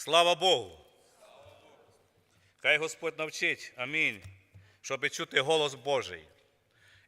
Слава Богу! Хай Господь навчить, амінь, щоб чути голос Божий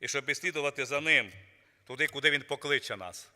і щоб слідувати за ним туди, куди Він покличе нас.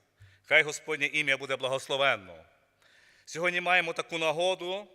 Хай Господнє ім'я буде благословенно. Сьогодні маємо таку нагоду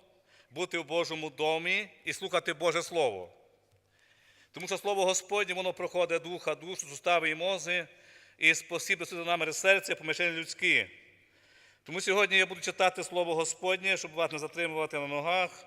бути в Божому домі і слухати Боже Слово. Тому що Слово Господнє, воно проходить духа, душу, сустави і мози, і спосіб до наміри серця, помішання людські. Тому сьогодні я буду читати Слово Господнє, щоб вас не затримувати на ногах.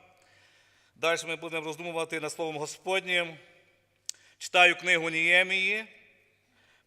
Далі ми будемо роздумувати над Словом Господнім. Читаю книгу Ніємії,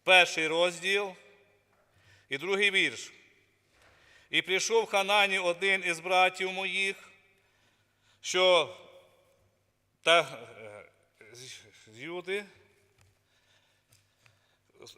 перший розділ і другий вірш. І прийшов в Ханані один із братів моїх, що та е, з- з Юди,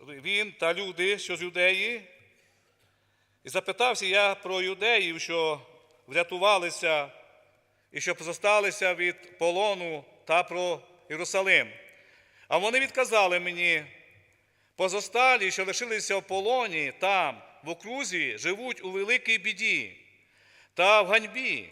він та люди, що з юдеї, і запитався я про юдеїв, що врятувалися і що позосталися від полону та про Єрусалим. А вони відказали мені, позосталі, що лишилися в полоні там, в окрузі, живуть у великій біді та в ганьбі,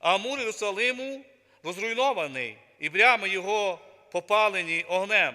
а мур Єрусалиму розруйнований, і брями його попалені огнем.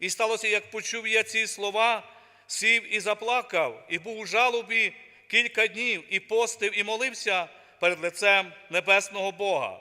І сталося, як почув я ці слова, сів і заплакав, і був у жалобі кілька днів, і постив, і молився перед лицем небесного Бога.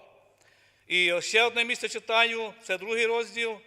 І ще одне місце читаю, це другий розділ.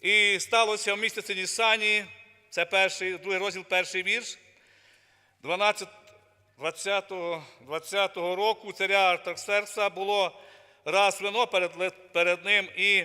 І сталося в місяці Нісані, це перший, другий розділ, перший вірш. 12, 20, 20 року царя Артаксеркса було раз вино перед, перед ним, і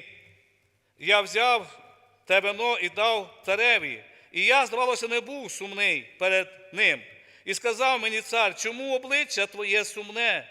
я взяв те вино і дав цареві. І я, здавалося, не був сумний перед ним. І сказав мені цар, чому обличчя твоє сумне?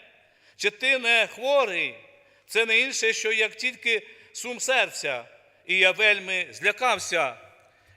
Чи ти не хворий? Це не інше, що як тільки сум серця. І я вельми злякався.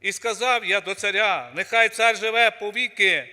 І сказав я до царя, нехай цар живе повіки.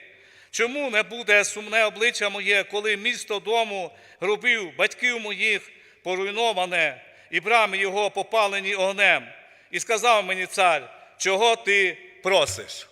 Чому не буде сумне обличчя моє, коли місто дому гробів батьків моїх поруйноване, і брами його попалені огнем? І сказав мені цар, чого ти просиш?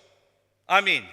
Амінь.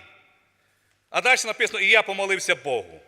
А далі написано, і я помолився Богу.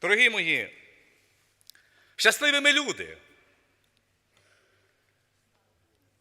Дорогі мої, щасливі ми люди.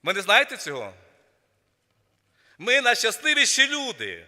Ви не знаєте цього? Ми найщасливіші люди,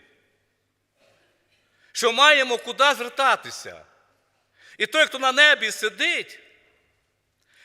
що маємо куди звертатися. І той, хто на небі сидить,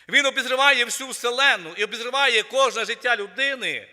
він обізриває всю вселену і обізриває кожне життя людини.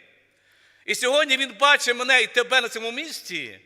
І сьогодні він бачить мене і тебе на цьому місці,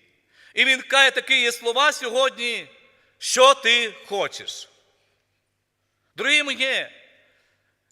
і він каже такі є слова сьогодні, що ти хочеш. Дорогі мої,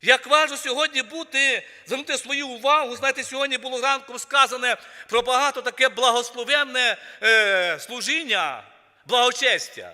як важно сьогодні бути, звернути свою увагу. Знаєте, сьогодні було ранком сказане про багато таке благословенне е, служіння, благочестя.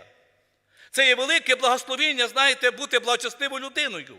Це є велике благословіння, знаєте, бути благочестивою людиною.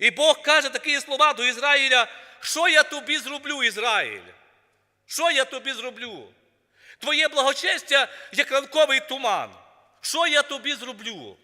І Бог каже такі слова до Ізраїля, що я тобі зроблю, Ізраїль? Що я тобі зроблю? Твоє благочестя як ранковий туман. Що я тобі зроблю?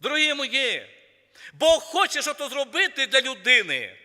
Дорогі мої, Бог хоче щось зробити для людини.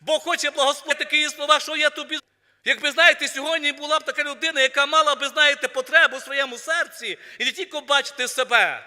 Бог хоче благословити такі слова, що я тобі. Якби знаєте, сьогодні була б така людина, яка мала би, знаєте, потребу в своєму серці, і не тільки бачити себе,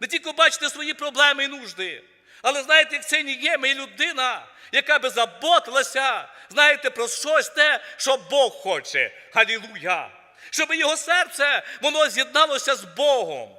не тільки бачити свої проблеми і нужди. Але знаєте, як це не є, ми людина, яка би заботилася, знаєте, про щось те, що Бог хоче. Халілуя! Щоб його серце воно з'єдналося з Богом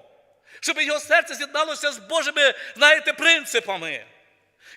щоб його серце з'єдналося з Божими, знаєте, принципами.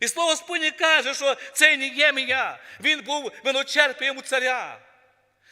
І слово Господнє каже, що цей Ніємія, він був виночерпієм у царя.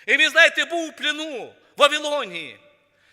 І він, знаєте, був у плену в Вавилоні.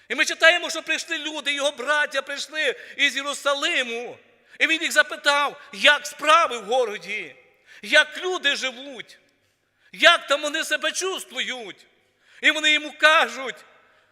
І ми читаємо, що прийшли люди, його браття прийшли із Єрусалиму. І він їх запитав, як справи в городі, як люди живуть, як там вони себе чувствують. І вони йому кажуть,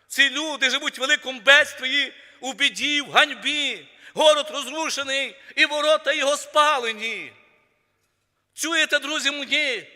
ці люди живуть в великому бедстві, у біді, в ганьбі, город розрушений, і ворота його спалені. Чуєте, друзі мої?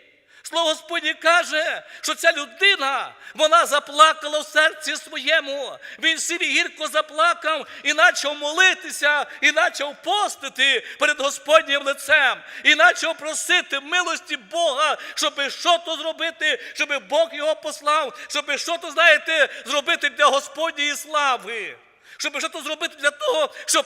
Слово Господнє каже, що ця людина, вона заплакала в серці своєму. Він собі гірко заплакав і почав молитися, і почав постити перед Господнім лицем, і почав просити милості Бога, щоб що то зробити, щоб Бог його послав, щоб що то, знаєте, зробити для Господньої слави, щоб що то зробити для того, щоб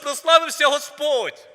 прославився Господь.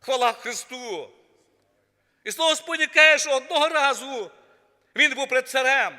Хвала Христу! І слово Господнє каже, що одного разу він був перед царем.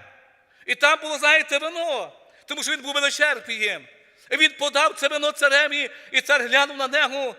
І там було, знаєте, вино, тому що він був виночерпієм. І він подав це вино цареві, і цар глянув на нього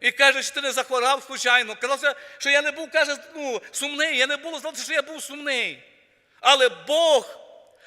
і каже, що ти не захворав случайно. Казався, що я не був, каже, ну, сумний, я не було знати, що я був сумний. Але Бог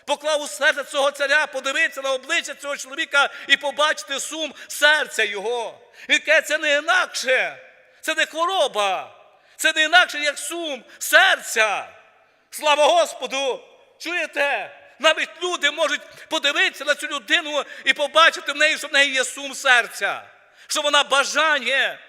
поклав у серце цього царя, подивитися на обличчя цього чоловіка і побачити сум серця його. Він каже, це не інакше, це не хвороба. Це не інакше, як сум серця. Слава Господу! Чуєте? Навіть люди можуть подивитися на цю людину і побачити в неї, що в неї є сум серця, що вона бажає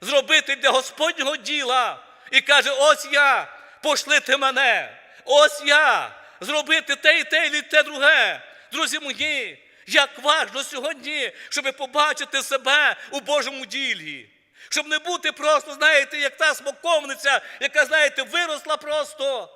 зробити для Господнього діла. І каже: ось я, пошлите мене, ось я, зробити те і те, і те друге. Друзі мої, як важливо сьогодні, щоб побачити себе у Божому ділі. Щоб не бути просто, знаєте, як та смоковниця, яка, знаєте, виросла просто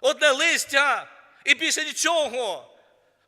одне листя і більше нічого.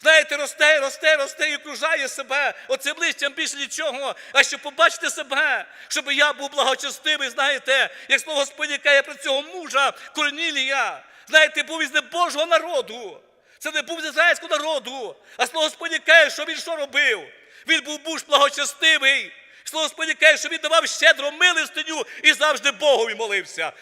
Знаєте, росте, росте, росте і окружає себе оцим листям більше нічого. А щоб побачити себе, щоб я був благочестивий, знаєте, як слово Господнє каже про цього мужа Корнілія. Знаєте, був із Божого народу. Це не був з ізраїльського народу. А слово Господнє каже, що він що робив? Він був муж благочестивий. Слово Господнє каже, що він давав щедро милостиню і завжди Богові молився.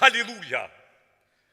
Халілуя!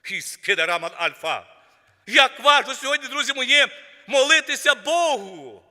Хіскидераман Альфа. Як важливо сьогодні, друзі мої, молитися Богу.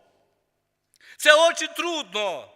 Це дуже трудно.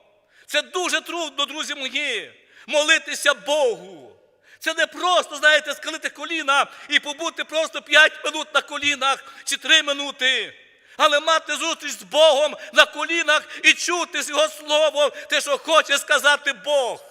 Це дуже трудно, друзі мої, молитися Богу. Це не просто, знаєте, скалити коліна і побути просто 5 минут на колінах чи 3 минути. Але мати зустріч з Богом на колінах і чути з Його Слово, те, що хоче сказати Бог.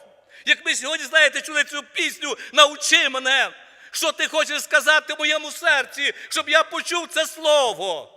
Як ми сьогодні, знаєте, чули цю пісню, научи мене, що ти хочеш сказати моєму серці, щоб я почув це слово.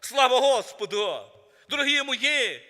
Слава Господу! Дорогі мої!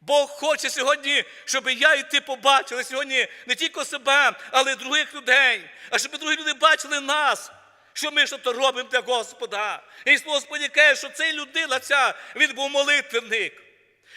Бог хоче сьогодні, щоб я і ти побачили сьогодні не тільки себе, але й других людей, а щоб другі люди бачили нас, що ми що то робимо для Господа. І слово Господі каже, що цей людина, ця, він був молитвенник.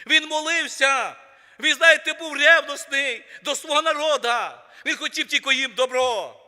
Він молився. Він, знаєте, був ревностний до свого народа. Він хотів тільки їм добро.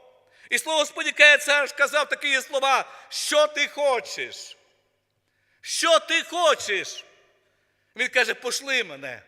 І слово Господі каже, цар ж казав такі слова, що ти хочеш? Що ти хочеш? Він каже, пошли мене.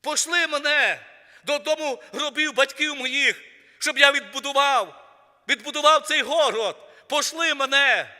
Пошли мене додому гробів батьків моїх, щоб я відбудував, відбудував цей город. Пошли мене.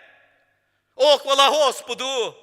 О, хвала Господу!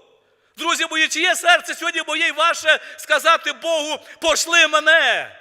Друзі мої, чи є серце сьогодні моє і ваше сказати Богу, пошли мене.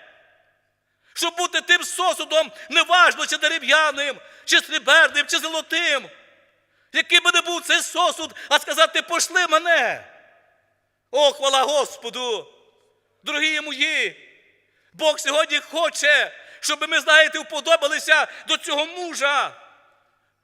Щоб бути тим сосудом, неважно, чи дерев'яним, чи сріберним, чи золотим. Який би не був цей сосуд, а сказати, пошли мене. О, хвала Господу! Дорогі мої, Бог сьогодні хоче, щоб ми, знаєте, вподобалися до цього мужа,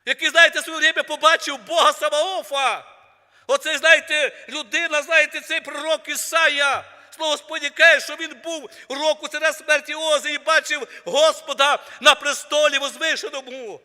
який, знаєте, своє время побачив Бога Саваофа. Оце, знаєте, людина, знаєте, цей пророк Ісая. Слово Господнє каже, що він був року царя смерті Ози і бачив Господа на престолі возвишеному.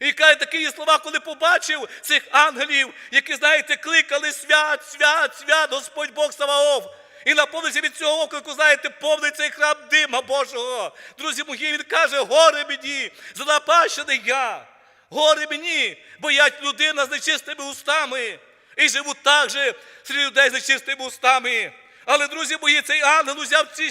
І каже такі слова, коли побачив цих ангелів, які, знаєте, кликали свят, свят, свят, Господь Бог Саваоф. І наповнився від цього оклику, знаєте, повний цей храм дима Божого. Друзі мої, він каже, горе мені, занапащений я. Горе мені, бо я людина з нечистими устами. І живу так же серед людей з нечистими устами. Але, друзі мої, цей ангел узяв ці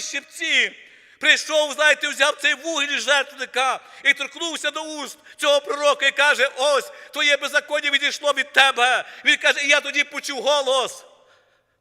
щипці, прийшов, знаєте, взяв цей вугіль жертвника і торкнувся до уст цього пророка і каже: ось твоє беззаконня відійшло від тебе. Він каже, і я тоді почув голос.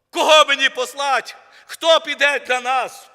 Кого мені послать? Хто піде для нас?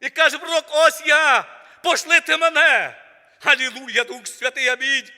І каже пророк, ось я, пошлите мене. Алілуя, Дух Святий, амінь.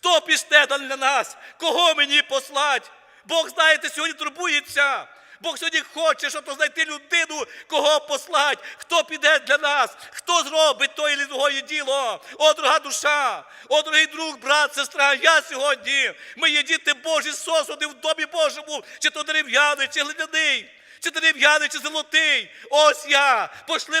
Хто піште для нас? Кого мені послать? Бог, знаєте, сьогодні турбується. Бог сьогодні хоче, щоб знайти людину, кого послать, хто піде для нас, хто зробить то і другое діло. О, дорога душа, о, дорогий друг, брат, сестра, я сьогодні. Ми діти Божі сосуди в домі Божому, чи то дерев'яний, чи глиняний. Чи дерев'яний, чи золотий. Ось я. Пошли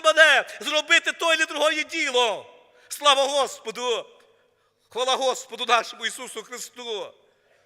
мене зробити то і другое діло. Слава Господу! Хвала Господу нашому Ісусу Христу.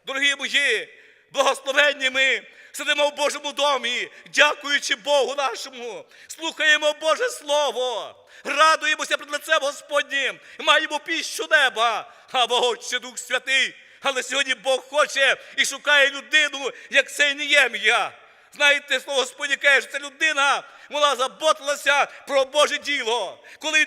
Дорогі мої, благословенні ми сидимо в Божому домі, дякуючи Богу нашому, слухаємо Боже Слово, радуємося перед лицем Господнім, маємо піщу неба, а Отче Дух Святий. Але сьогодні Бог хоче і шукає людину, як це Неємія. Знаєте, слово Господнє каже, що ця людина вона заботилася про Боже діло. Коли він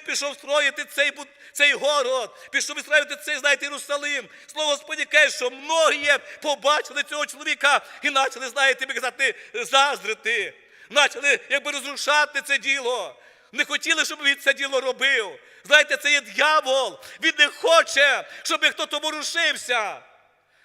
пішов строїти цей, цей город, пішов строїти цей, знаєте, Єрусалим, слово Господнє каже, що многі побачили цього чоловіка і почали, знаєте, казати, заздрити. Почали якби розрушати це діло. Не хотіли, щоб він це діло робив. Знаєте, це є дьявол. Він не хоче, щоб хто тому рушився.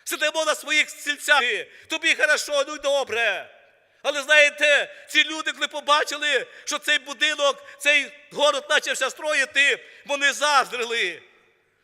Сидимо на своїх стільцях. Тобі хорошо, ну й добре. Але знаєте, ці люди, коли побачили, що цей будинок, цей город почався строїти, вони заздрили.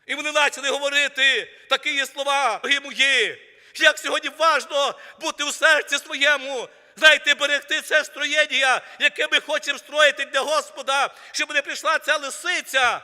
І вони почали говорити такі є слова, мої. Як сьогодні важно бути у серці своєму, знаєте, берегти це строєння, яке ми хочемо строїти для Господа, щоб не прийшла ця лисиця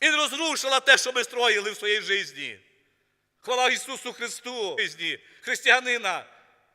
і не розрушила те, що ми строїли в своїй житті. Хвала Ісусу Христу, християнина.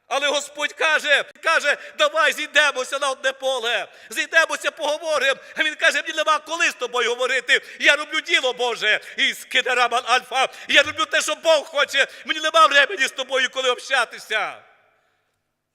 Але Господь каже, каже, давай зійдемося на одне поле, зійдемося, поговоримо. А він каже, мені нема коли з тобою говорити. Я роблю діло Боже. І скидераман Альфа. Я роблю те, що Бог хоче. Мені нема времени з тобою, коли общатися.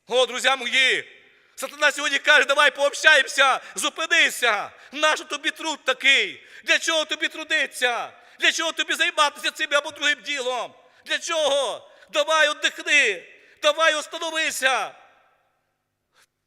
О, друзі мої, сатана сьогодні каже, давай пообщаємося, зупинися. Нащо тобі труд такий? Для чого тобі трудиться? Для чого тобі займатися цим або другим ділом? Для чого? Давай отдихни, давай остановися.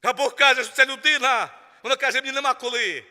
А Бог каже, що ця людина, вона каже, мені нема коли.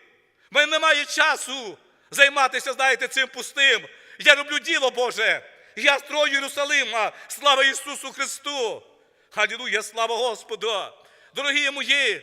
В мене немає часу займатися, знаєте, цим пустим. Я роблю діло Боже. Я строю Єрусалима. Слава Ісусу Христу! Халілуя, слава Господу! Дорогі мої,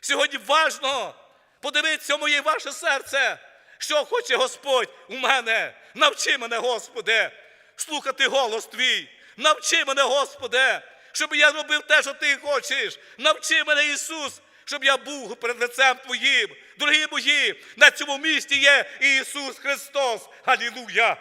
сьогодні важно подивитися моє ваше серце, що хоче Господь у мене. Навчи мене, Господи, слухати голос Твій. Навчи мене, Господи, щоб я робив те, що Ти хочеш. Навчи мене, Ісус, щоб я був перед лицем Твоїм. Дорогі мої, на цьому місці є Ісус Христос. Халілуя!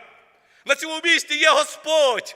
На цьому місці є Господь.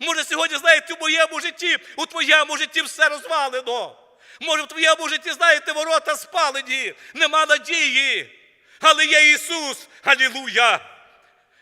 Може, сьогодні, знаєте, в моєму житті, у твоєму житті все розвалено. Може, в твоєму житті, знаєте, ворота спалені, нема надії. Але є Ісус, Алілуя!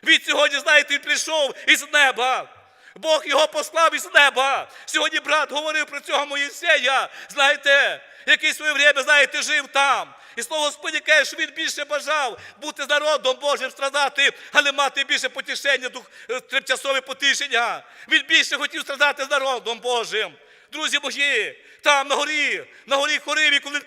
Він сьогодні, знаєте, він прийшов із неба. Бог його послав із неба. Сьогодні брат говорив про цього Моїсея. Знаєте, який своє время, знаєте, жив там. І слово Господнє каже, що він більше бажав бути з народом Божим страдати, але мати більше потішення, дух, е, тимчасове потішення. Він більше хотів страдати з народом Божим. Друзі мої, там на горі, на горі Хориві, коли він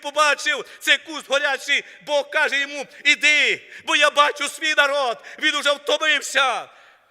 побачив цей куст горячий, Бог каже йому: іди, бо я бачу свій народ, він уже втомився.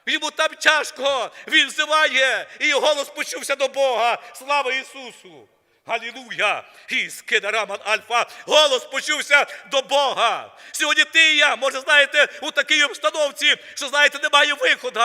Йому там тяжко, він взиває, і голос почувся до Бога. Слава Ісусу! Галілуя! І скидараман Альфа, голос почувся до Бога. Сьогодні ти і я, може, знаєте, у такій обстановці, що, знаєте, немає виходу.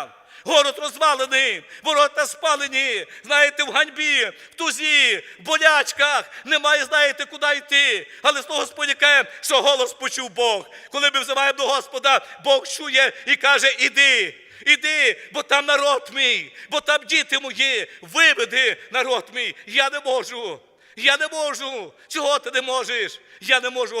Город розвалений, ворота спалені, знаєте, в ганьбі, в тузі, в болячках, немає, знаєте, куди йти. Але слово Господнє каже, що голос почув Бог. Коли ми взиваємо до Господа, Бог чує і каже, іди. Іди, бо там народ мій, бо там діти мої, виведи народ мій. Я не можу. Я не можу. Чого ти не можеш? Я не можу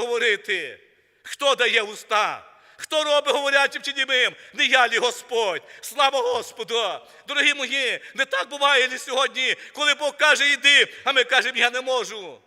говорити. Хто дає уста? Хто робить говорячим чи німим? Не я лі Господь. Слава Господу! Дорогі мої, не так буває лі сьогодні, коли Бог каже, іди, а ми кажемо, я не можу.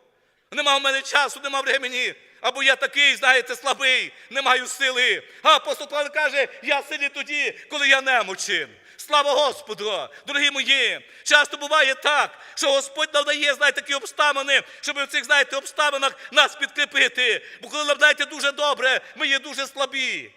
Нема в мене часу, нема времени. Або я такий, знаєте, слабий, не маю сили. А апостол Павло каже, я сильний тоді, коли я немочен. Слава Господу! Дорогі мої, часто буває так, що Господь нам дає, знаєте, такі обставини, щоб в цих, знаєте, обставинах нас підкріпити. Бо коли нам даєте дуже добре, ми є дуже слабі.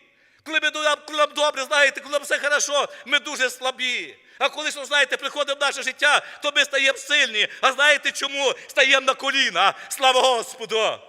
Коли, ми, коли нам добре, знаєте, коли нам все хорошо, ми дуже слабі. А коли, що, знаєте, приходить в наше життя, то ми стаємо сильні. А знаєте чому? Стаємо на коліна. Слава Господу!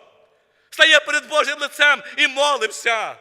Стає перед Божим лицем і молимося.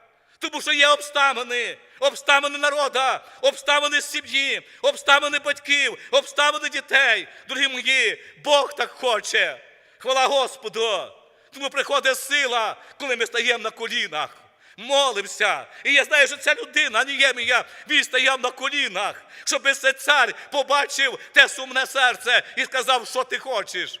Тому що є обставини, обставини народа, обставини сім'ї, обставини батьків, обставини дітей. Дорогі мої, Бог так хоче. Хвала Господу. Тому приходить сила, коли ми стаємо на колінах. Молимося. І я знаю, що ця людина, не є я, він стояв на колінах, щоб цей цар побачив те сумне серце і сказав, що ти хочеш.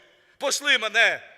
Пошли мене.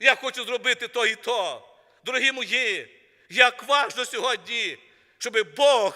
Я хочу зробити то і то. Дорогі мої, як важно сьогодні, щоб Бог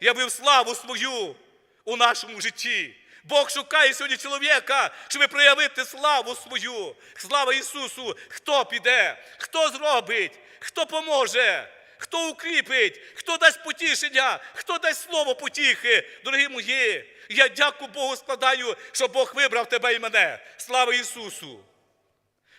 явив славу свою у нашому житті. Бог шукає сьогодні чоловіка, щоб проявити славу свою. Слава Ісусу! Хто піде, хто зробить, хто поможе, хто укріпить, хто дасть потішення, хто дасть слово потіхи. Дорогі мої, я дякую Богу складаю, що Бог вибрав тебе і мене. Слава Ісусу!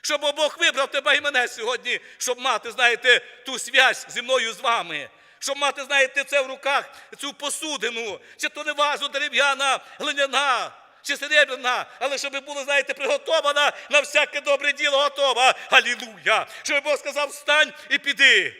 Щоб Бог вибрав тебе і мене сьогодні, щоб мати, знаєте, ту связь зі мною з вами. Щоб мати, знаєте, це в руках, цю посудину, чи то не вазу дерев'яна, глиняна, чи серебряна, але щоб була, знаєте, приготована на всяке добре діло готова. Алілуя! Щоб Бог сказав, встань і піди.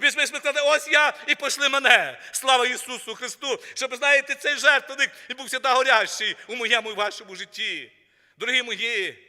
Візьми сказати, ось я і пошли мене. Слава Ісусу Христу! Щоб, знаєте, цей жертвенник і був завжди горящий у моєму і вашому житті. Дорогі мої,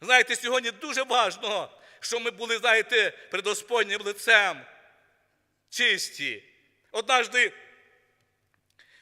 Знаєте, сьогодні дуже важливо, що ми були, знаєте, перед Господнім лицем чисті. Однажды,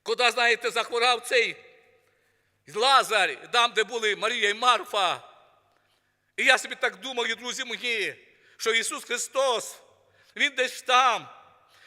коли, знаєте, захворав цей Лазар, там, де були Марія і Марфа, і я собі так думаю, друзі мої, що Ісус Христос, Він десь там,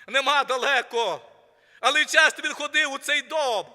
нема далеко, але часто Він ходив у цей дом.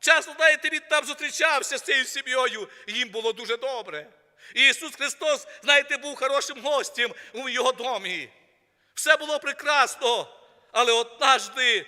Часто, знаєте, він там зустрічався з цією сім'єю, і їм було дуже добре. І Ісус Христос, знаєте, був хорошим гостем у його домі. Все було прекрасно, але однажды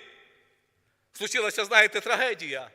случилася, знаєте, трагедія.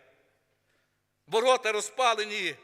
Ворота розпалені,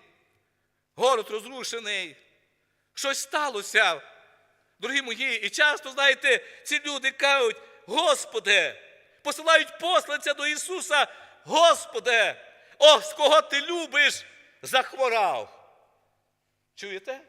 город розрушений. Щось сталося, дорогі мої. І часто, знаєте, ці люди кажуть, Господи, посилають посланця до Ісуса, Господи, ось кого ти любиш, захворав. Чуєте?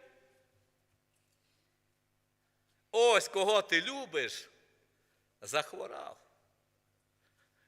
Ось кого ти любиш, захворав.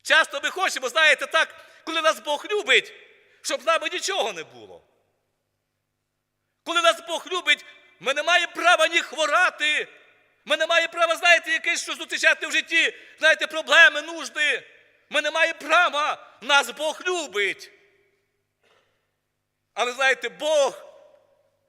Часто ми хочемо, знаєте, так, коли нас Бог любить, щоб нами нічого не було. Коли нас Бог любить, ми не маємо права ні хворати. Ми не маємо права, знаєте, якесь що зустрічати в житті, знаєте, проблеми, нужди. Ми не маємо права, нас Бог любить. Але знаєте, Бог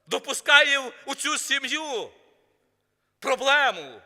допускає у цю сім'ю проблему.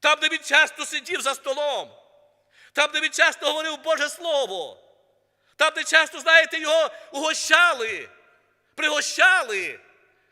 Там, де він часто сидів за столом, там, де він часто говорив Боже Слово, там, де часто, знаєте, його угощали, пригощали.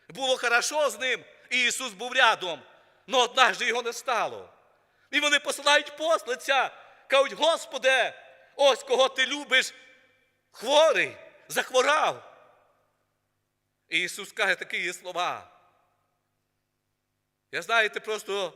Було хорошо з ним, і Ісус був рядом, але однажды його не стало. І вони посилають послиця, кажуть, Господи, ось кого ти любиш, хворий, захворав. І Ісус каже такі слова. Я знаєте, просто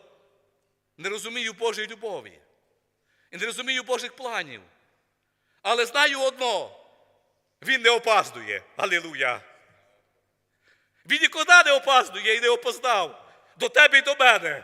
не розумію Божої любові. І не розумію Божих планів. Але знаю одно: Він не опаздує. Алілуя. Він ніколи не опаздує і не опоздав до тебе і до мене.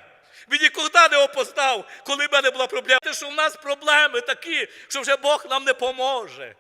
Він ніколи не опоздав, коли в мене була проблема. Те, що в нас проблеми такі, що вже Бог нам не поможе.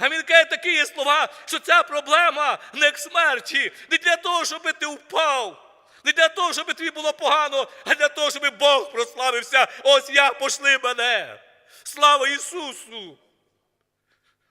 А він каже такі слова, що ця проблема не к смерті, не для того, щоб ти впав, не для того, щоб тобі було погано, а для того, щоб Бог прославився. Ось я пошли мене. Слава Ісусу!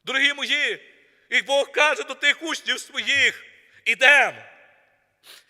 Дорогі мої, і Бог каже до тих учнів своїх, ідем.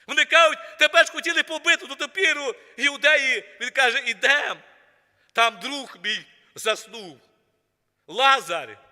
Вони кажуть, тебе ж хотіли побити до допіру іудеї. Він каже, ідем. Там друг мій заснув. Лазар.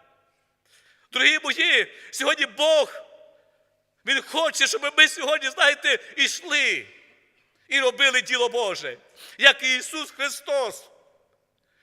Дорогі мої, сьогодні Бог, Він хоче, щоб ми сьогодні, знаєте, йшли і робили діло Боже, як і Ісус Христос.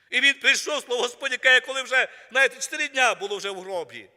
І Він прийшов, слово Господнє каже, коли вже, знаєте, чотири дня було вже в гробі.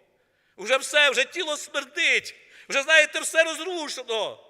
Вже все, вже тіло смердить, вже, знаєте, все розрушено.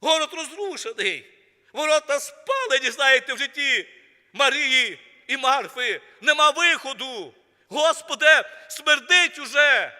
Город розрушений. Ворота спалені, знаєте, в житті Марії і Марфи, нема виходу. Господи, смердить уже.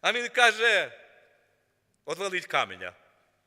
А він каже: одвалить каменя.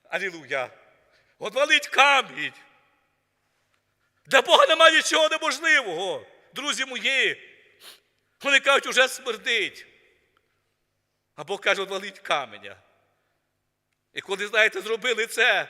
Алілуя. Одвалить камінь. Для Бога немає нічого неможливого, друзі мої. Вони кажуть, уже смердить. А Бог каже, одвалить каменя. І коли, знаєте, зробили це,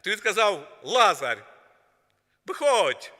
то він сказав, Лазар, виходь,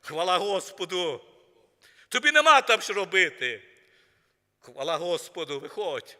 хвала Господу. Тобі нема там що робити. Хвала Господу, виходь.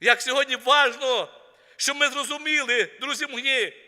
Як сьогодні важно, щоб ми зрозуміли, друзі мої,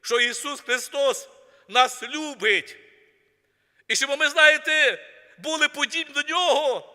що Ісус Христос нас любить. І щоб ми, знаєте, були подібні до Нього,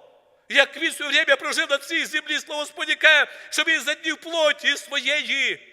як Він своє время прожив на цій землі, слово Господнє, каже, що Він за днів плоті своєї,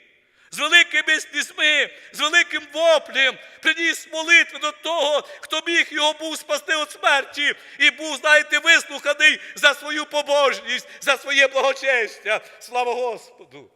з великими слізьми, з великим воплем приніс молитви до того, хто міг його був спасти від смерті, і був, знаєте, вислуханий за свою побожність, за своє благочестя. Слава Господу!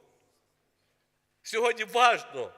Сьогодні важно,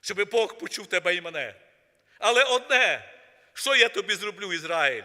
щоб Бог почув тебе і мене. Але одне, що я тобі зроблю, Ізраїль?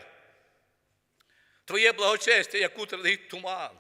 Твоє благочестя, як утренній туман.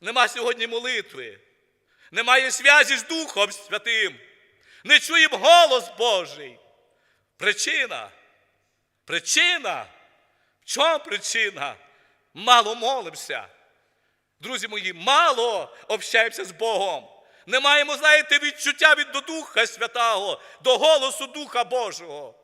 Нема сьогодні молитви, немає зв'язі з Духом Святим, не чуємо голос Божий. Причина. Причина. В чому причина? Мало молимося. Друзі мої, мало общаємося з Богом. Не маємо, знаєте, відчуття від до Духа Святого, до голосу Духа Божого.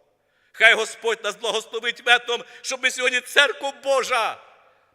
Хай Господь нас благословить метом, щоб ми сьогодні, церква Божа,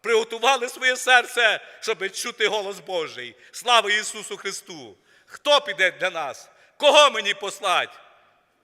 приготували своє серце, щоб чути голос Божий. Слава Ісусу Христу! Хто піде для нас? Кого мені послать?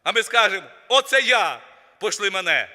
А ми скажемо: оце я, пошли мене.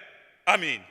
Амінь.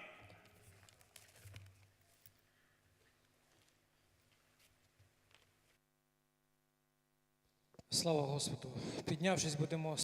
Слава Господу! Піднявшись, будемо